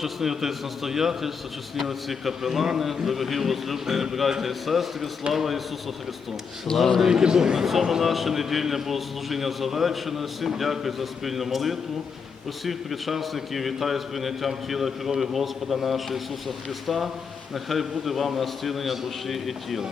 сучасний отець настоятель, сучасні отці капелани, дорогі возлюблені браття і сестри, слава Ісусу Христу! Слава Богу. На цьому наше недільне богослужіння завершено. Всім дякую за спільну молитву. Усіх причасників вітаю з прийняттям тіла і крові Господа нашого Ісуса Христа. Нехай буде вам на зцілення душі і тіла.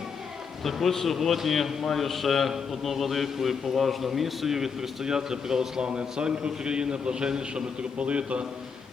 Також сьогодні маю ще одну велику і поважну місію від предстоятеля Православної церкви України, блаженнішого митрополита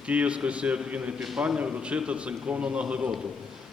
Київської всієї України Епіфанія вручити церковну нагороду.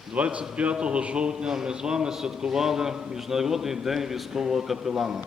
25 жовтня ми з вами святкували Міжнародний день військового капелана.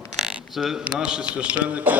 Це наші священники,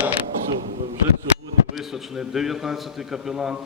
вже сьогодні висвячений 19-й капелан.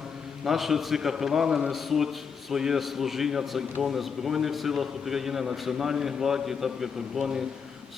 Наші ці капелани несуть своє служіння церковне Збройних силах України, Національній гвардії та прикордонній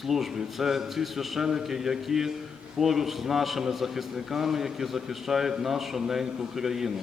службі. Це ці священики, які поруч з нашими захисниками, які захищають нашу неньку країну.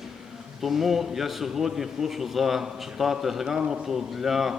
Тому я сьогодні хочу зачитати грамоту для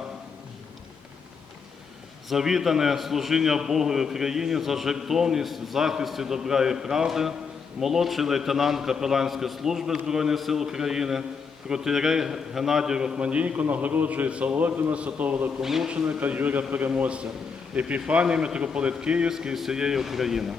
завідане служіння Богу в Україні за жертовність в захисті добра і правди, молодший лейтенант капеланської служби Збройних сил України, протирей Геннадій Рохманінько нагороджується орденом святого великомученика Юрія Переможця, Епіфаній митрополит Київський і всієї України.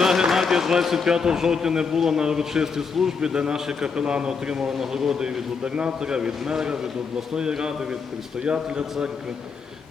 Це Геннадія 25 жовтня не було на урочистій службі, де наші капелани отримали нагороди від губернатора, від мера, від обласної ради, від предстоятеля церкви.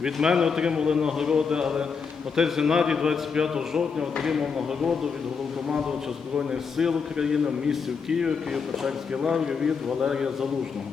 Від мене отримали нагороди, але отець Геннадій 25 жовтня отримав нагороду від головнокомандувача Збройних сил України в місті в Києві, Києво-Печерській лаврі від Валерія Залужного.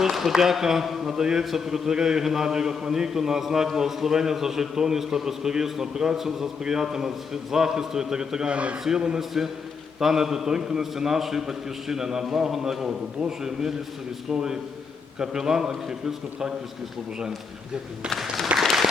Також подяка надається протирею Геннадію Рахманіку на знак благословення за жертовність та безкорисну працю за сприятиме захисту і територіальної цілісності та недоторканості нашої батьківщини на благо народу, Божої милістю, військовий капелан, архієпископ Харківський Слобожанський. Дякую.